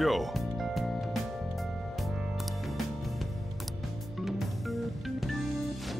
Yo.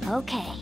Okay.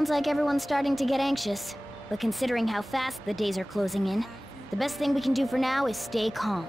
Sounds like everyone's starting to get anxious. But considering how fast the days are closing in, the best thing we can do for now is stay calm.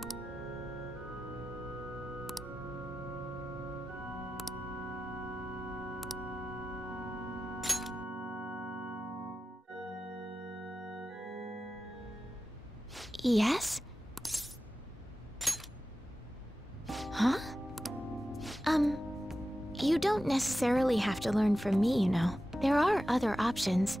don't necessarily have to learn from me, you know. There are other options,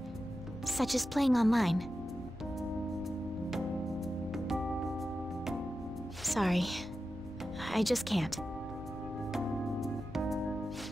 such as playing online. Sorry. I just can't.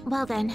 Well then.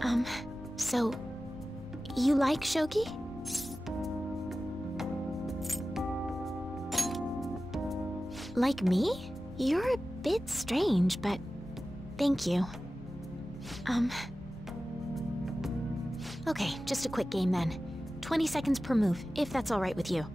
Um, so... You like Shogi? Like me? You're a bit strange, but thank you. Um. Okay, just a quick game then. 20 seconds per move, if that's alright with you.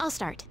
I'll start.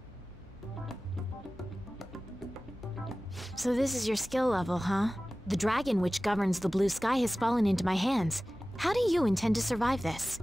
So this is your skill level, huh? The dragon which governs the blue sky has fallen into my hands. How do you intend to survive this?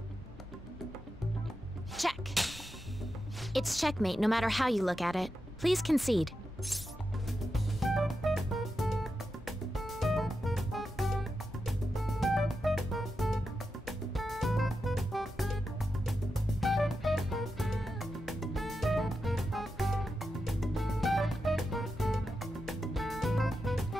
Check. It's checkmate no matter how you look at it. Please concede.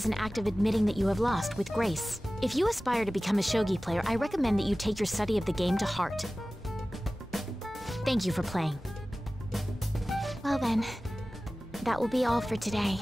Is an act of admitting that you have lost with grace. If you aspire to become a shogi player, I recommend that you take your study of the game to heart. Thank you for playing. Well then, that will be all for today.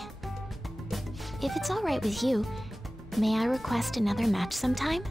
If it's alright with you, may I request another match sometime?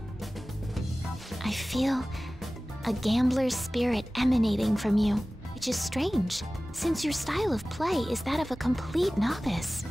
I feel a gambler's spirit emanating from you, which is strange, since your style of play is that of a complete novice.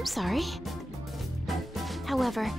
I'm sorry. However,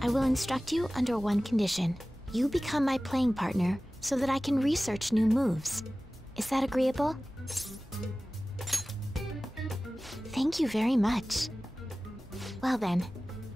I will instruct you under one condition. You become my playing partner so that I can research new moves. Is that agreeable? Thank you very much. Well then,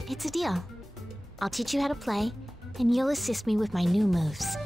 it's a deal. I'll teach you how to play, and you'll assist me with my new moves.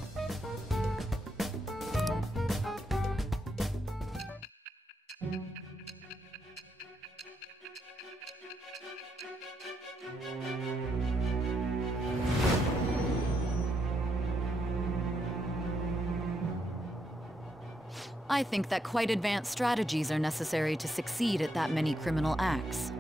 I think that quite advanced strategies are necessary to succeed at that many criminal acts.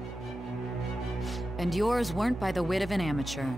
And yours weren't by the wit of an amateur.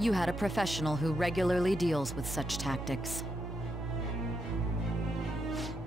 You had a professional who regularly deals with such tactics.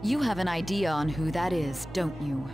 You have an idea on who that is, don't you?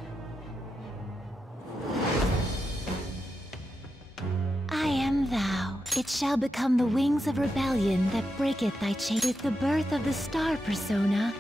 I am thou. It shall become the wings of rebellion that breaketh thy chain. With the birth of the star persona,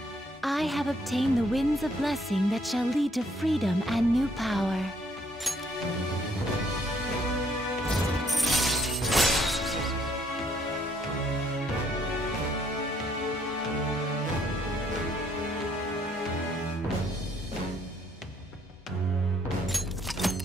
I have obtained the winds of blessing that shall lead to freedom and new power.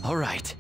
All right.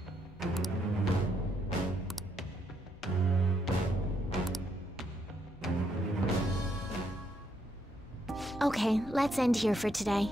Okay, let's end here for today.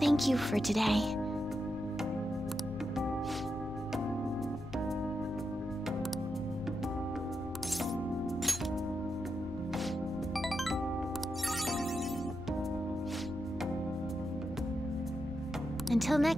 Thank you for today.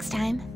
Next time.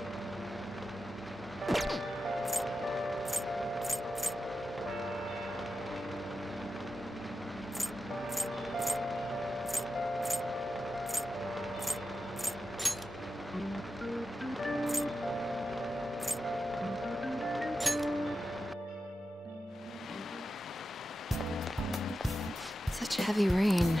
heavy rain.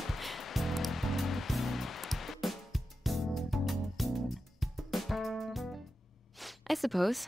I suppose.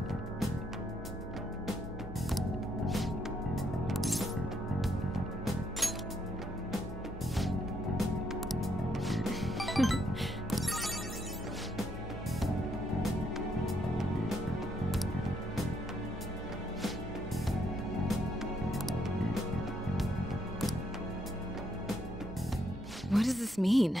What does this mean?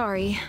sorry.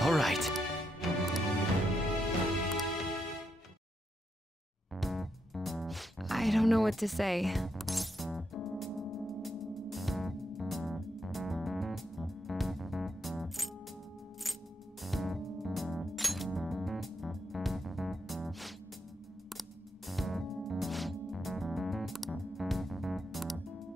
All right. I don't know what to say.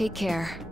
Take care.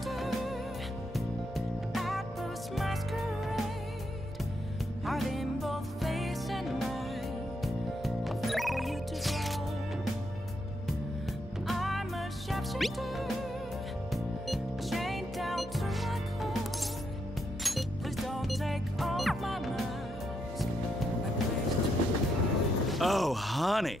Honey.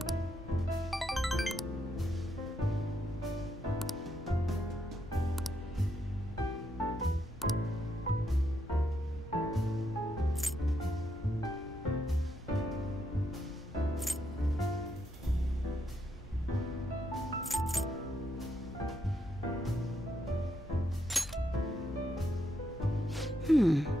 Well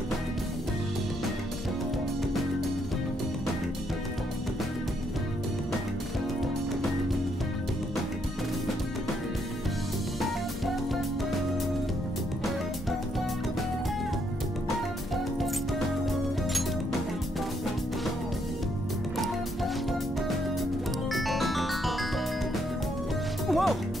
Whoa!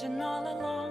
captain all along.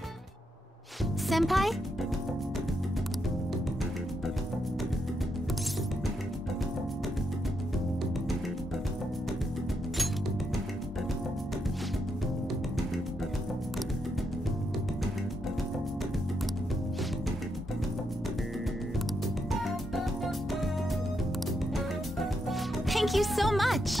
Thank you so much!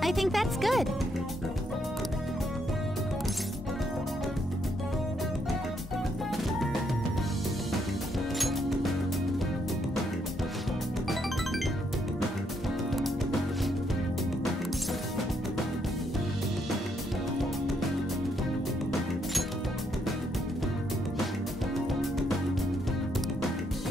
I think that's good.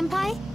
Senpai?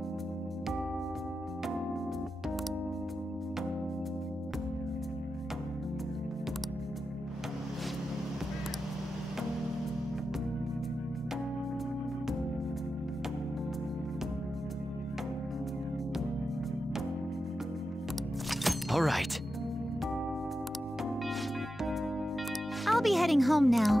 now.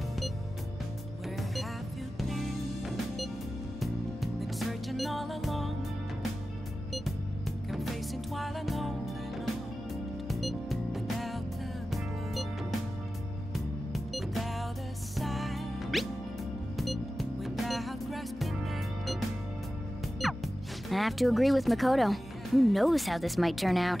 have to agree with Makoto. Who knows how this might turn out?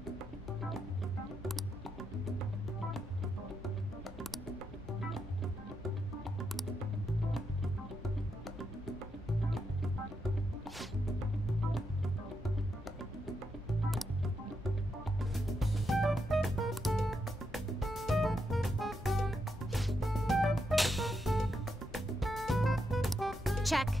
Check.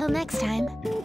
Until next time.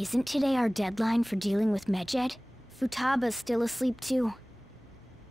Isn't today our deadline for dealing with Medjed? Futaba's still asleep too.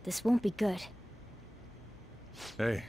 This won't be good. Hey.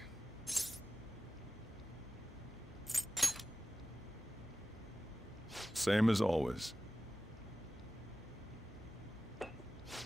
Same as always.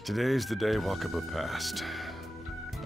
Today's the day Wakaba passed.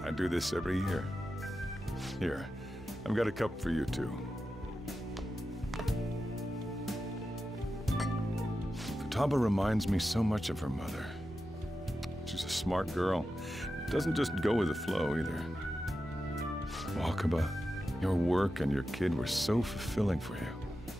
I do this every year. Here, I've got a cup for you too. Futaba reminds me so much of her mother. She's a smart girl. Doesn't just go with the flow either. Oh, Wakaba, your work and your kid were so fulfilling for you.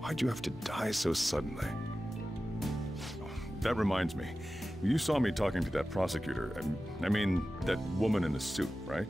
Why'd you have to die so suddenly? Oh, that reminds me. You saw me talking to that prosecutor. and- I mean, that woman in the suit, right?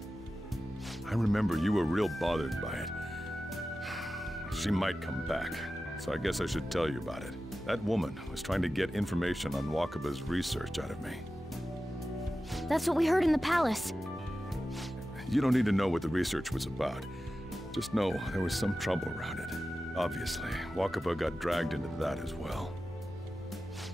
I remember you were real bothered by it. She might come back, so I guess I should tell you about it. That woman was trying to get information on Wakaba's research out of me. That's what we heard in the palace. You don't need to know what the research was about. Just know there was some trouble around it. Obviously, Wakaba got dragged into that as well.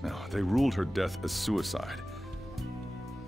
Now, they ruled her death as suicide.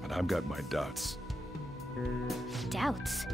But I've got my doubts. Doubts.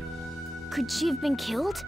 Could she have been killed?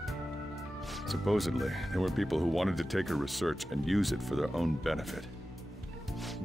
Supposedly, there were people who wanted to take her research and use it for their own benefit.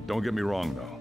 Don't get me wrong, though.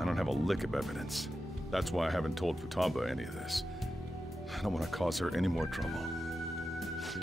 I don't have a lick of evidence. That's why I haven't told Futaba any of this. I don't want to cause her any more trouble.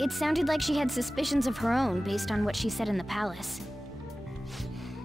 It sounded like she had suspicions of her own based on what she said in the palace.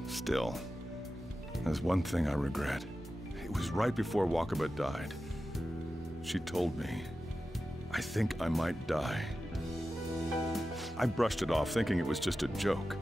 Still, there's one thing I regret. It was right before Wakaba died. She told me, I think I might die. I brushed it off, thinking it was just a joke.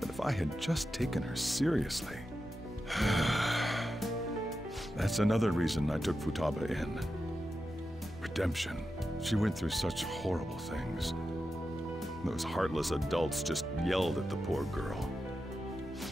But if I had just taken her seriously... That's another reason I took Futaba in. Redemption. She went through such horrible things. Those heartless adults just yelled at the poor girl.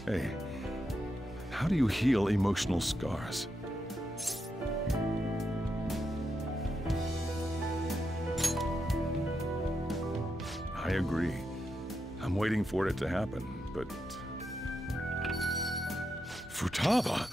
Hey, how do you heal emotional scars? I agree. I'm waiting for it to happen, but... Futaba!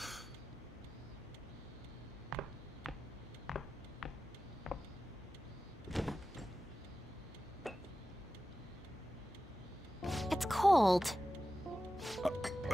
It's cold.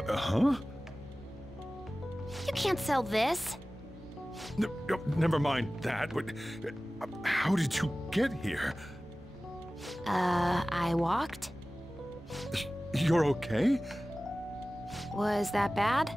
Uh-huh? You can't sell this. No, never mind that, but... uh, How did you get here? Uh, I walked? You're okay? Was that bad?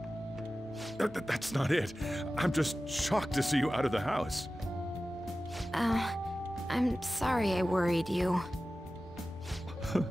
Th- th- that's not it. I'm just shocked to see you out of the house. Uh, I'm sorry I worried you.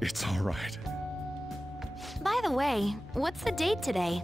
It's all right. By the way, what's the date today?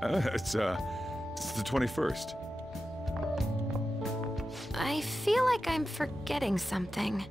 Uh, it's, uh, it's the 21st. I feel like I'm forgetting something.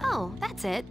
Oh, that's it.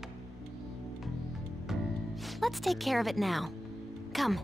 Let's take care of it now. Come.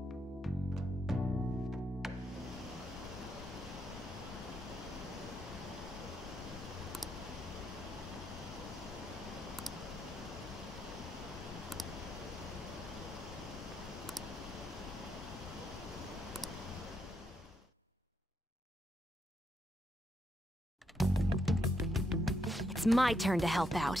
It's my turn to help out.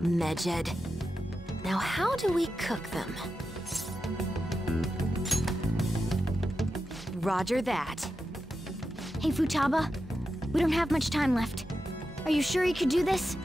Medjed. Now how do we cook them? Roger that. Hey, Futaba. We don't have much time left. Are you sure you could do this?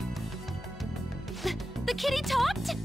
The, the kitty talked?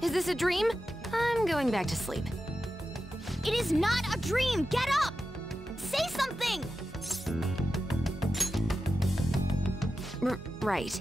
Is this a dream? I'm going back to sleep. It is not a dream! Get up! Say something! Right.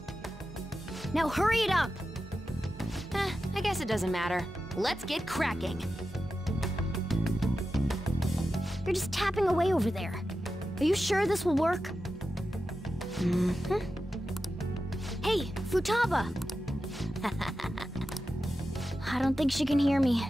Now hurry it up! Eh, I guess it doesn't matter. Let's get cracking. You're just tapping away over there. Are you sure this will work? Mm-hmm. Hey, Futaba! I don't think she can hear me.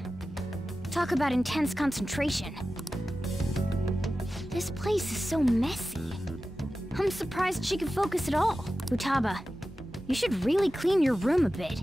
Talk about intense concentration. This place is so messy. I'm surprised she can focus at all. Futaba, you should really clean your room a bit.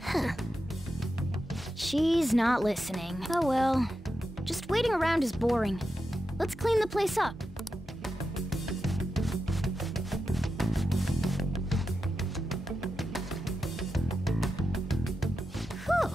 Huh. She's not listening. Oh well. Just waiting around is boring. Let's clean the place up. Whew.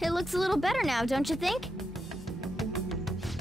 It looks a little better now, don't you think?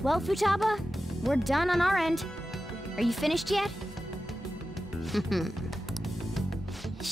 Well, Futaba, we're done on our end. Are you finished yet?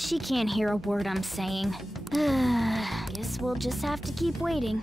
she can't hear a word I'm saying. Guess we'll just have to keep waiting.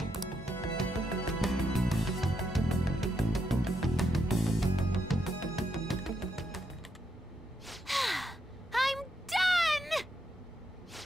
I'm done!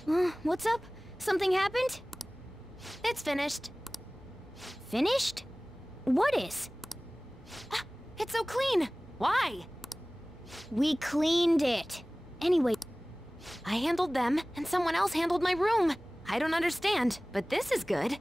Uh, what's up? Something happened? It's finished. Finished? What is? Ah, It's so clean. Why? We cleaned it. Anyway, I handled them, and someone else handled my room. I don't understand, but this is good.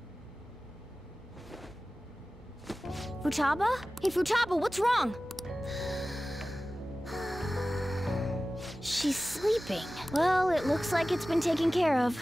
Futaba? Hey, Futaba, what's wrong? She's sleeping. Well, it looks like it's been taken care of.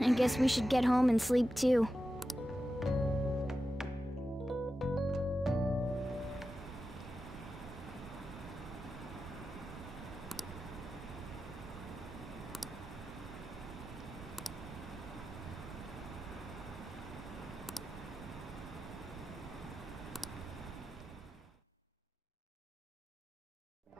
I guess we should get home and sleep too.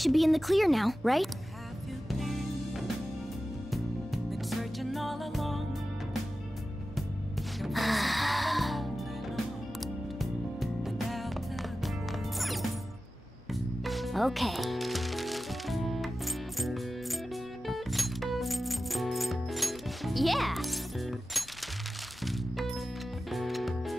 Should be in the clear now, right?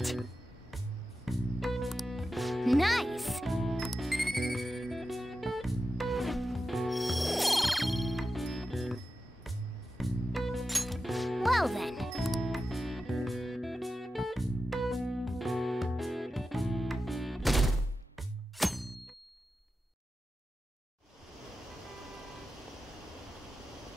Right.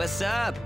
What's up?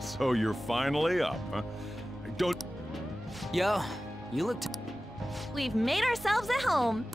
So you're finally up, huh? I don't... Yo, you look. We've made ourselves at home.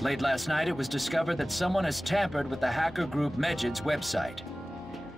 Late last night, it was discovered that someone has tampered with the hacker group Medjed's website.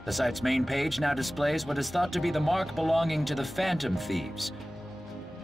The site's main page now displays what is thought to be the mark belonging to the Phantom Thieves.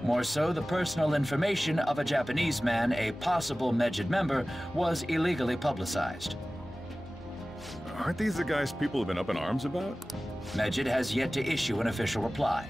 More so, the personal information of a Japanese man, a possible Medjed member, was illegally publicized. Aren't these the guys people have been up in arms about? Medjed has yet to issue an official reply.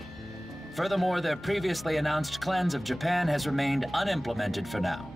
Furthermore, their previously announced cleanse of Japan has remained unimplemented for now.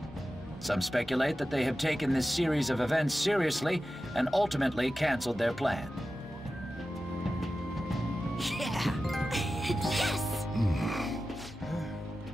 Some speculate that they have taken this series of events seriously and ultimately canceled their plan.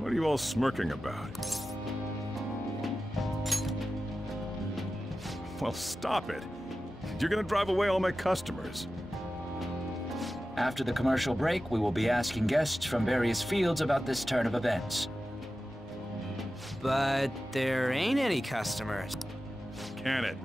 What are you all smirking about? Well, stop it. You're gonna drive away all my customers. After the commercial break, we will be asking guests from various fields about this turn of events. But there ain't any customers. Can it?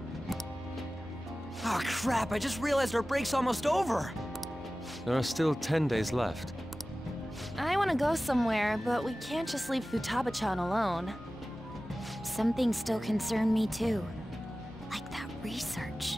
Oh crap, I just realized our break's almost over. There are still 10 days left. I want to go somewhere, but we can't just leave Futaba-chan alone. Some things still concern me too. Like that research.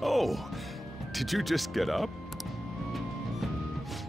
Oh, did you just get up?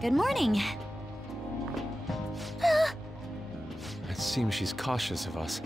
Good morning. It seems she's cautious of us.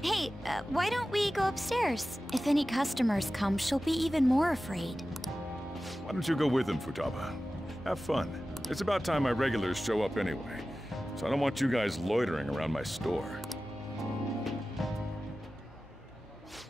Hey, uh, why don't we go upstairs? If any customers come, she'll be even more afraid. Why don't you go with them, Futaba? Have fun. It's about time my regulars show up anyway, so I don't want you guys loitering around my store.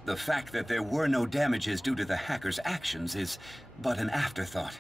The fact that there were no damages due to the hacker's actions is but an afterthought.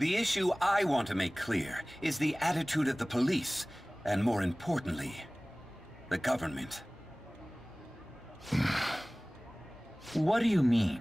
The issue I want to make clear is the attitude of the police, and more importantly, the government. What do you mean?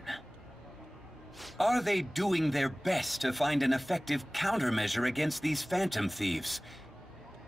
Are they doing their best to find an effective countermeasure against these phantom thieves?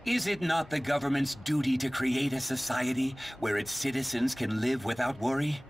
Is it not the government's duty to create a society where its citizens can live without worry?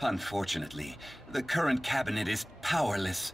Unfortunately, the current cabinet is powerless.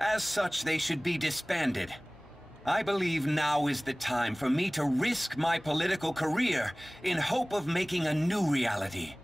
As such, they should be disbanded. I believe now is the time for me to risk my political career in hope of making a new reality.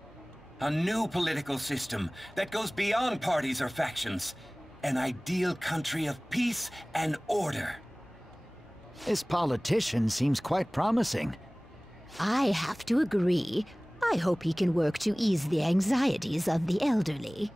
A new political system that goes beyond parties or factions. An ideal country of peace and order. This politician seems quite promising. I have to agree. I hope he can work to ease the anxieties of the elderly.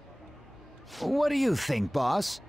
What do you think, boss?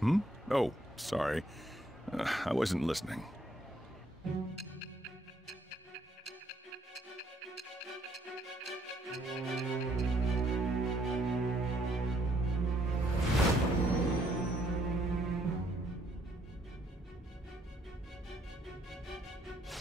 Hmm? Oh, sorry. Uh, I wasn't listening.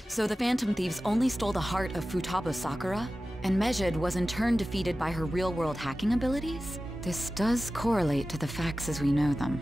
So the Phantom Thieves only stole the heart of Futaba Sakura? And Medjed was in turn defeated by her real-world hacking abilities? This does correlate to the facts as we know them.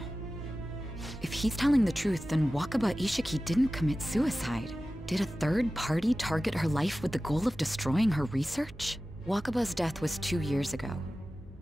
If he's telling the truth, then Wakaba Isshiki didn't commit suicide. Did a third party target her life with the goal of destroying her research? Wakaba's death was two years ago.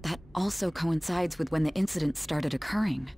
That also coincides with when the incident started occurring.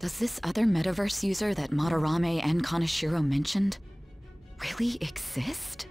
Does this other metaverse user that Madarame and Kaneshiro mentioned really exist?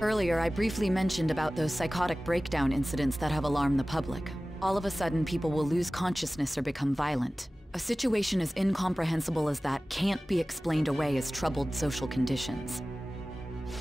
Earlier, I briefly mentioned about those psychotic breakdown incidents that have alarmed the public. All of a sudden, people will lose consciousness or become violent. A situation as incomprehensible as that can't be explained away as troubled social conditions.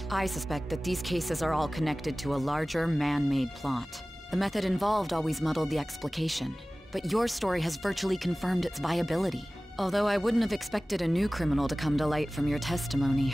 I suspect that these cases are all connected to a larger, man-made plot. The method involved always muddled the explication, but your story has virtually confirmed its viability. Although I wouldn't have expected a new criminal to come to light from your testimony.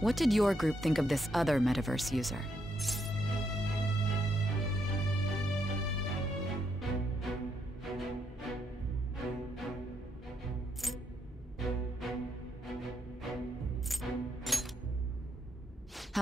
What did your group think of this other metaverse user?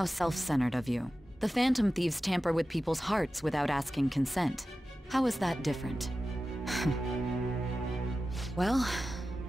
How self-centered of you. The Phantom Thieves tamper with people's hearts without asking consent. How is that different? well,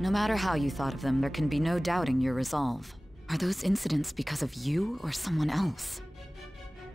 no matter how you thought of them, there can be no doubting your resolve. Are those incidents because of you or someone else?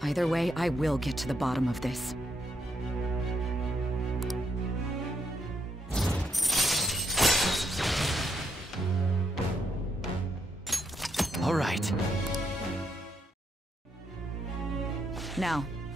Either way, I will get to the bottom of this.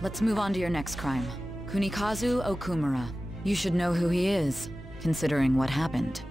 Let's move on to your next crime. Kunikazu Okumura. You should know who he is, considering what happened.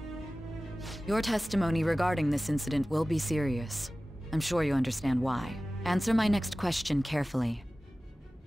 Your testimony regarding this incident will be serious. I'm sure you understand why. Answer my next question carefully.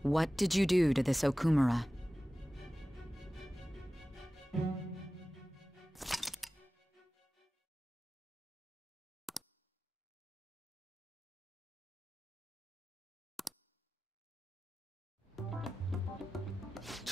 What did you do to this Okumura?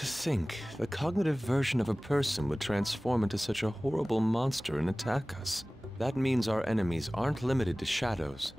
To think, the cognitive version of a person would transform into such a horrible monster and attack us. That means our enemies aren't limited to shadows.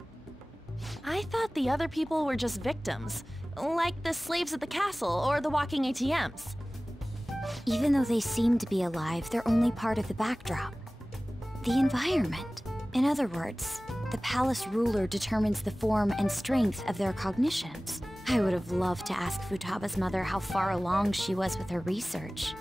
I thought the other people were just victims, like the slaves at the castle or the walking ATMs. Even though they seem to be alive, they're only part of the backdrop. The environment. In other words, the palace ruler determines the form and strength of their cognitions. I would have loved to ask Futaba's mother how far along she was with her research.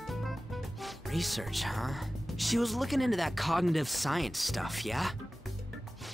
Research, huh? She was looking into that cognitive science stuff, yeah?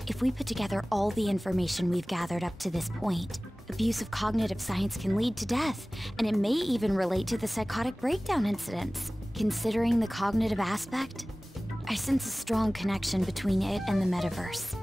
If we put together all the information we've gathered up to this point, abuse of cognitive science can lead to death, and it may even relate to the psychotic breakdown incidents. Considering the cognitive aspect, I sense a strong connection between it and the metaverse.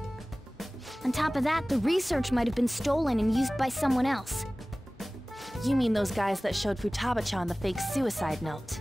On top of that, the research might have been stolen and used by someone else. You mean those guys that showed Futaba-chan the fake suicide note?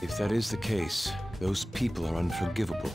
If that is the case, those people are unforgivable.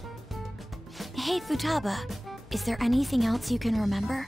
Hey, Futaba, is there anything else you can remember?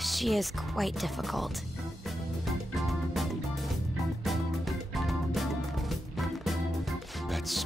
She is quite difficult.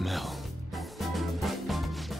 Smell.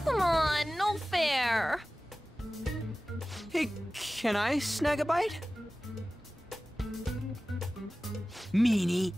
Come on, no fair! Hey, can I snag a bite? Meanie.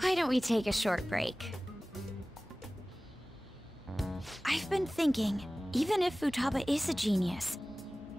Why don't we take a short break? I've been thinking, even if Futaba is a genius,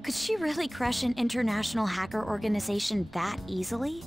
could she really crush an international hacker organization that easily?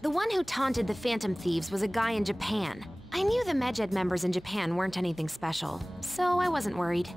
The one who taunted the Phantom Thieves was a guy in Japan. I knew the Medjed members in Japan weren't anything special, so I wasn't worried.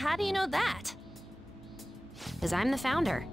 How do you know that? Because I'm the founder.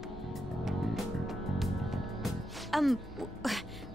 Um,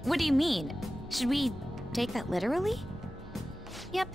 what do you mean? Should we take that literally? Yep,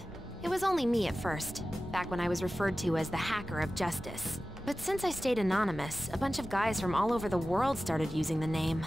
it was only me at first, back when I was referred to as the Hacker of Justice. But since I stayed anonymous, a bunch of guys from all over the world started using the name.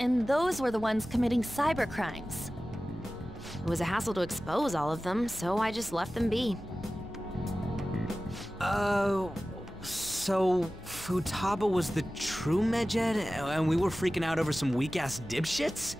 And those were the ones committing cyber crimes. It was a hassle to expose all of them, so I just left them be. Uh, so Futaba was the true Medjed, and we were freaking out over some weak-ass dipshits?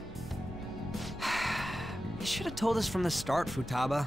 you should have told us from the start, Futaba.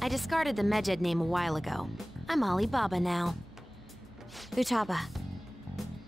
I discarded the Medjed name a while ago. I'm Alibaba now. Futaba,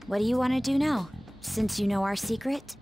what do you want to do now? Since you know our secret,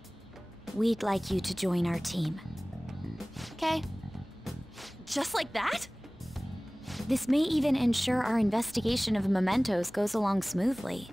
we'd like you to join our team. Okay. Just like that? This may even ensure our investigation of mementos goes along smoothly.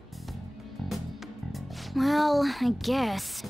Well, I guess.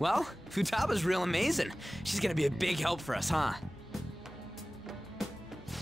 Well, Futaba's real amazing. She's gonna be a big help for us, huh?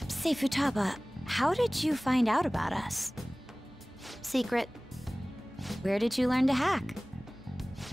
Say, Futaba, how did you find out about us? Secret. Where did you learn to hack?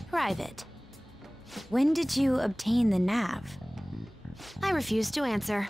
Private. When did you obtain the nav? I refuse to answer.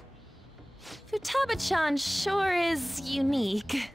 Futaba-chan sure is unique.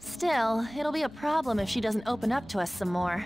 Still, it'll be a problem if she doesn't open up to us some more.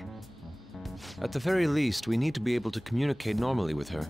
At the very least, we need to be able to communicate normally with her.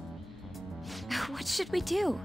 What should we do?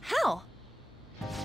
How?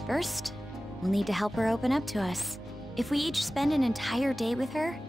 First, we'll need to help her open up to us. If we each spend an entire day with her,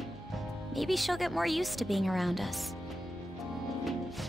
maybe she'll get more used to being around us.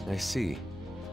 I see.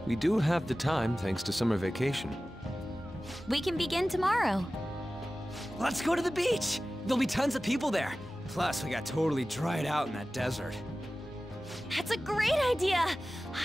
We do have the time thanks to summer vacation. We can begin tomorrow. Let's go to the beach! There'll be tons of people there. Plus, we got totally dried out in that desert. That's a great idea!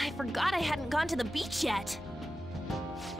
I forgot I hadn't gone to the beach yet.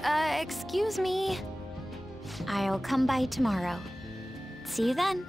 Uh, excuse me. I'll come by tomorrow. See you then.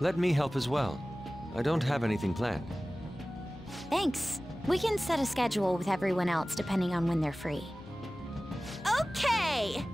Let me help as well. I don't have anything planned. Thanks. We can set a schedule with everyone else depending on when they're free. Okay!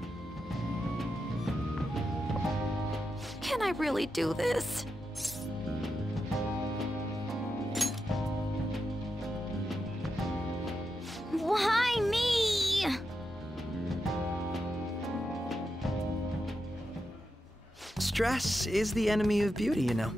Can I really do this? Why me? Stress is the enemy of beauty, you know.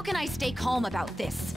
How can I stay calm about this?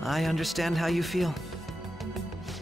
I understand how you feel.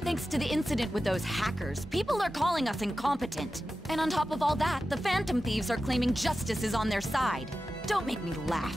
Thanks to the incident with those hackers, people are calling us incompetent. And on top of all that, the Phantom Thieves are claiming justice is on their side. Don't make me laugh.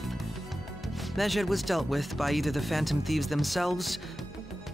Medjed was dealt with by either the Phantom Thieves themselves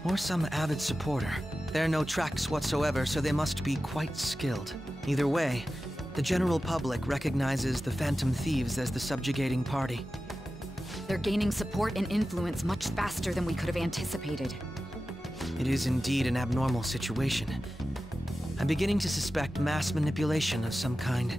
or some avid supporter. There are no tracks whatsoever, so they must be quite skilled. Either way, the general public recognizes the Phantom Thieves as the subjugating party. They're gaining support and influence much faster than we could have anticipated. It is indeed an abnormal situation. I'm beginning to suspect mass manipulation of some kind.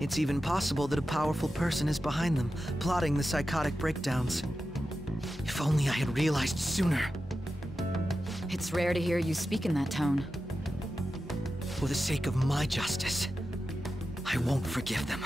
It's even possible that a powerful person is behind them, plotting the psychotic breakdowns. If only I had realized sooner. It's rare to hear you speak in that tone. For the sake of my justice, I won't forgive them.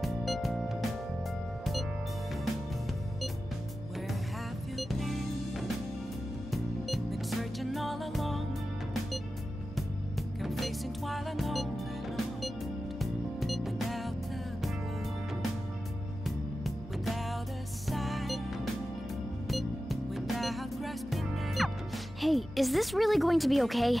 Hey, is this really going to be okay?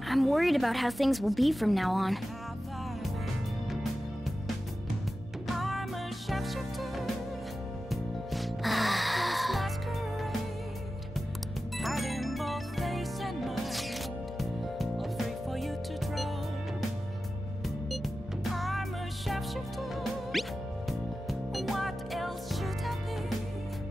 I'm worried about how things will be from now on.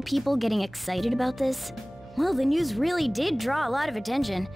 All people, getting excited about this? Well, the news really did draw a lot of attention.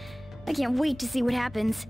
I can't wait to see what happens.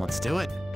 Let's do it.